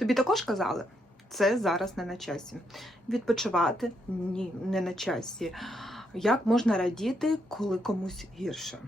Тобі також казали, це зараз не на часі. Відпочивати ні, не на часі. Як можна радіти, коли комусь гірше?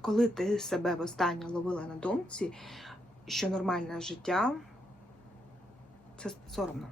Коли ти себе востаннє ловила на думці, що нормальне життя це соромно.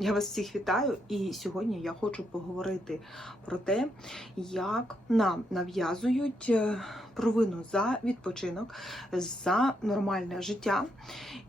Я вас всіх вітаю, і сьогодні я хочу поговорити про те, як нам нав'язують е, провину за відпочинок, за нормальне життя,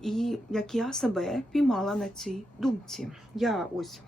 і як я себе піймала на цій думці. Я ось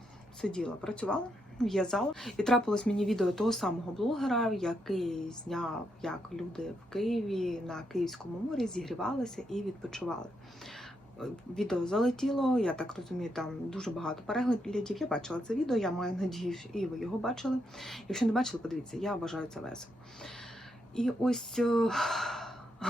сиділа, працювала. В'язала і трапилось мені відео того самого блогера, який зняв, як люди в Києві на Київському морі зігрівалися і відпочивали. Відео залетіло, я так розумію, там дуже багато переглядів. Я бачила це відео, я маю надію, і ви його бачили. Якщо не бачили, подивіться, я вважаю це весело. І ось е,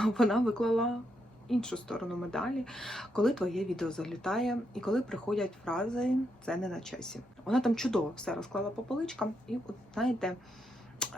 вона виклала іншу сторону медалі, коли твоє відео залітає, і коли приходять фрази це не на часі. Вона там чудово все розклала по поличкам, і от знаєте,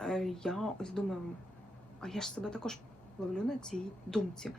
е, я ось думаю, а я ж себе також ловлю на цій думці.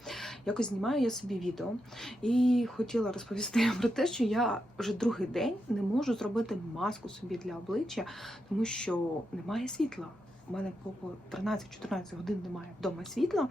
Якось знімаю я собі відео і хотіла розповісти про те, що я вже другий день не можу зробити маску собі для обличчя, тому що немає світла. У мене по 13-14 годин немає вдома світла,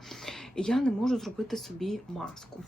і я не можу зробити собі маску.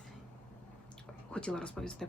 Хотіла розповісти.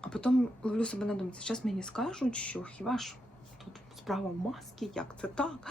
А потім ловлю себе на думці. Зараз мені скажуть, що хіба ж тут справа в масці, як це так?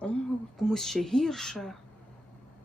О, комусь ще гірше.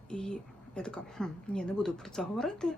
І я така, хм, ні, не буду про це говорити.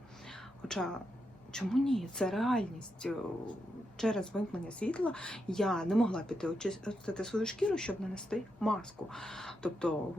Хоча чому ні? Це реальність. Е, Через вимкнення світла я не могла піти очистити свою шкіру, щоб нанести маску. Тобто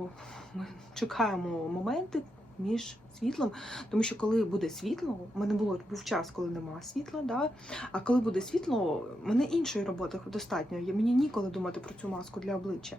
ми чекаємо моменти між світлом, тому що коли буде світло, у мене було був час, коли нема світла, да? а коли буде світло, в мене іншої роботи достатньо. Мені ніколи думати про цю маску для обличчя.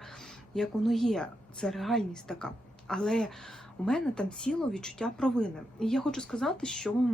Як воно є, це реальність така. Але у мене там ціло відчуття провини. І я хочу сказати, що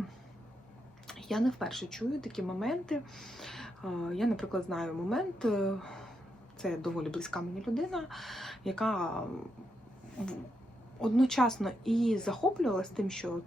я не вперше чую такі моменти. Е, Я, наприклад, знаю момент, е, це доволі близька мені людина, яка одночасно і захоплювалась тим, що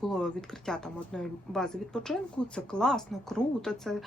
було відкриття там одної бази відпочинку, це класно, круто, це,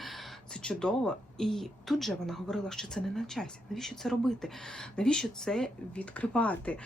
це чудово. І тут же вона говорила, що це не на часі. Навіщо це робити? Навіщо це відкривати?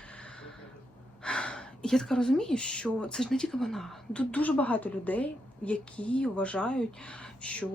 Я така розумію, що це ж не тільки вона. Тут дуже багато людей, які вважають, що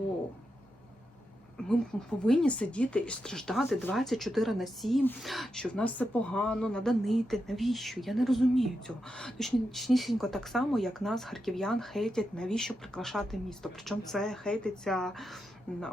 ми повинні сидіти і страждати 24 на 7, що в нас все погано, треба нити. Навіщо? Я не розумію цього. Точнісінько так само, як нас, харків'ян, хейтять, навіщо прикрашати місто. Причому це хейтиться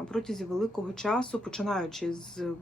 протязі великого часу, починаючи з.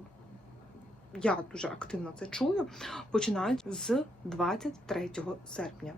Я дуже активно це чую, починають з 23 серпня.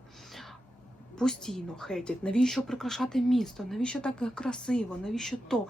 Постійно хейтять, навіщо прикрашати місто, навіщо так красиво, навіщо то.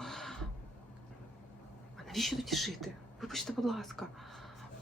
А навіщо тоді жити? Вибачте, будь ласка,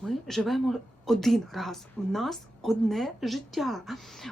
ми живемо один раз. У нас одне життя.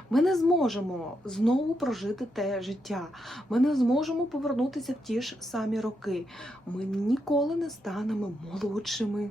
Ми не зможемо знову прожити те життя. Ми не зможемо повернутися в ті ж самі роки. Ми ніколи не станемо молодшими.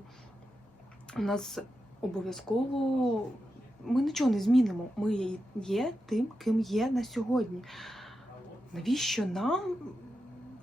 У нас обов'язково ми нічого не змінимо. Ми є тим, ким є на сьогодні. Навіщо нам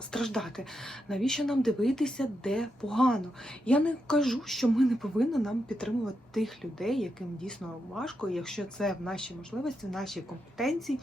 страждати? Навіщо нам дивитися, де погано? Я не кажу, що ми не повинні нам підтримувати тих людей, яким дійсно важко, якщо це в нашій можливості, в нашій компетенції,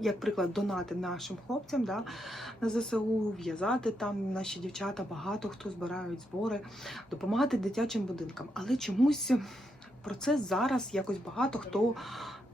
як приклад, донати нашим хлопцям да, на ЗСУ, в'язати там наші дівчата, багато хто збирають збори, допомагати дитячим будинкам. Але чомусь про це зараз якось багато хто.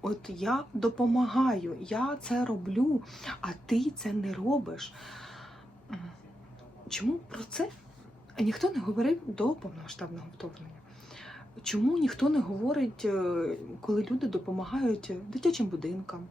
От я допомагаю, я це роблю, а ти це не робиш. Чому про це ніхто не говорив до повномасштабного вторгнення? Чому ніхто не говорить, е, коли люди допомагають дитячим будинкам,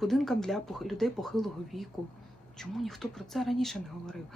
будинкам для людей похилого віку? Чому ніхто про це раніше не говорив?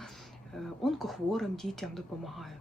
Е, Онкохворим дітям допомагають.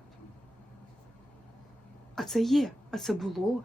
А це є, а це було.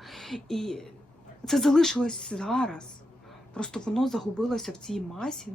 І це залишилось зараз. Просто воно загубилося в цій масі,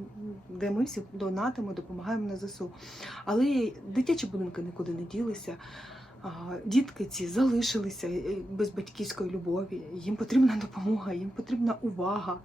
де ми всі донатимо, допомагаємо на ЗСУ. Але дитячі будинки нікуди не ділися. Дітки ці залишилися е, без батьківської любові. Їм потрібна допомога, їм потрібна увага.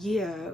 є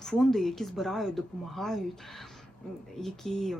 фонди, які збирають, допомагають, які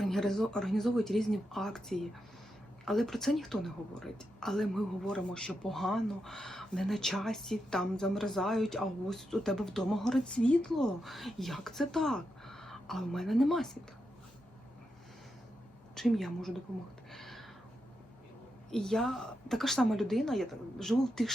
організо- організовують різні акції. Але про це ніхто не говорить. Але ми говоримо, що погано, не на часі, там замерзають, а ось у тебе вдома горить світло. Як це так? А в мене нема світла. Чим я можу допомогти? Я така ж сама людина, я живу в тих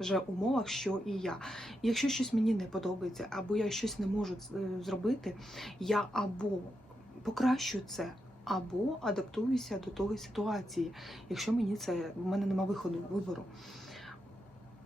же, умовах, що і я. Якщо щось мені не подобається, або я щось не можу е, зробити, я або покращу це, або адаптуюся до тої ситуації, якщо мені це в мене нема виходу вибору.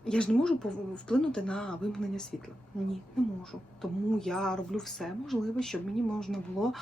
Я ж не можу вплинути на вимкнення світла. Ні, не можу. Тому я роблю все можливе, щоб мені можна було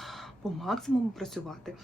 по максимуму працювати.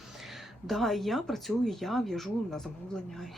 Да, я працюю, я в'яжу на замовлення,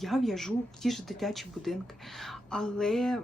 я в'яжу в ті ж дитячі будинки, але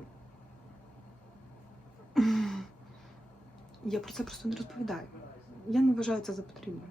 я про це просто не розповідаю. Я не вважаю це за потрібне.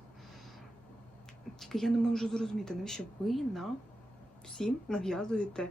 Тільки я не можу зрозуміти, навіщо ви нам всім нав'язуєте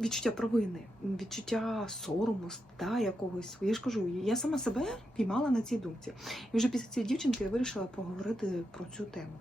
відчуття провини, відчуття сорому, ста якогось. Я ж кажу, я сама себе піймала на цій думці. І вже після цієї дівчинки я вирішила поговорити про цю тему.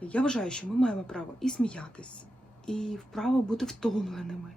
Я вважаю, що ми маємо право і сміятись, і право бути втомленими,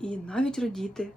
і навіть радіти.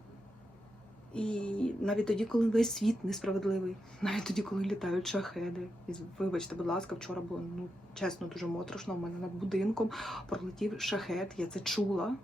І навіть тоді, коли весь світ несправедливий, навіть тоді, коли літають шахеди. І вибачте, будь ласка, вчора було ну чесно дуже моторошно. У мене над будинком пролетів шахет, я це чула.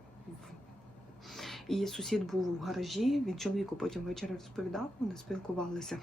І сусід був в гаражі, він чоловіку потім ввечері розповідав, вони спілкувалися.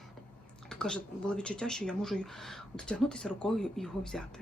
То каже, було відчуття, що я можу дотягнутися рукою і його взяти.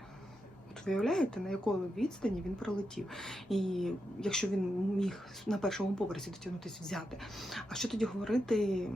От виявляєте, на якої відстані він пролетів. І якщо він міг на першому поверсі дотягнутися взяти. А що тоді говорити?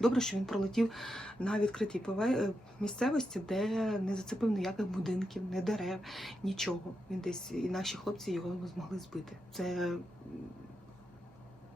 Добре, що він пролетів на відкритій пове- місцевості, де не зацепив ніяких будинків, не дерев, нічого. Він десь і наші хлопці його змогли збити. Це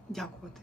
дякувати.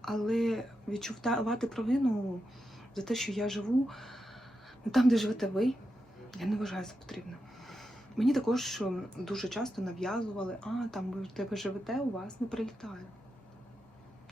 Але відчувати провину за те, що я живу там, де живете ви, я не вважаю за потрібне. Мені також дуже часто нав'язували, а там ви в тебе живете, у вас не прилітає.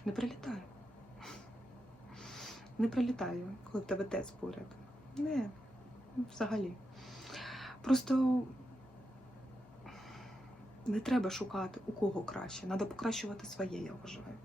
Не прилітає. Не прилітає, коли в тебе ТЕЦ поряд. Не, взагалі. Просто не треба шукати у кого краще. Треба покращувати своє, я вважаю.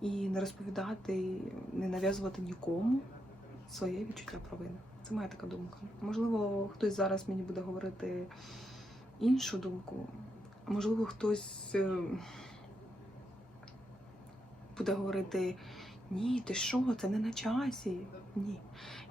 І не розповідати, не нав'язувати нікому своє відчуття провини. Це моя така думка. Можливо, хтось зараз мені буде говорити іншу думку. Можливо, хтось е, буде говорити: ні, ти що, це не на часі. Ні.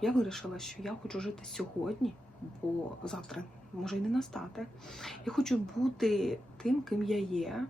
Я вирішила, що я хочу жити сьогодні, бо завтра може й не настати. Я хочу бути тим, ким я є,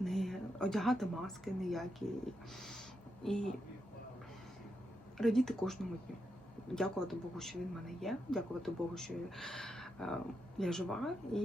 не одягати маски ніякі і радіти кожному дню. Дякувати Богу, що він в мене є. Дякувати Богу, що е, я жива і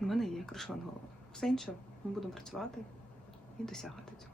в мене є криша над головою. Все інше ми будемо працювати і досягати цього.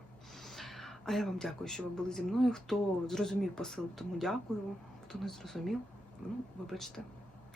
А я вам дякую, що ви були зі мною. Хто зрозумів посил, тому дякую. Хто не зрозумів, ну, вибачте,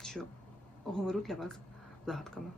що говорю для вас загадками.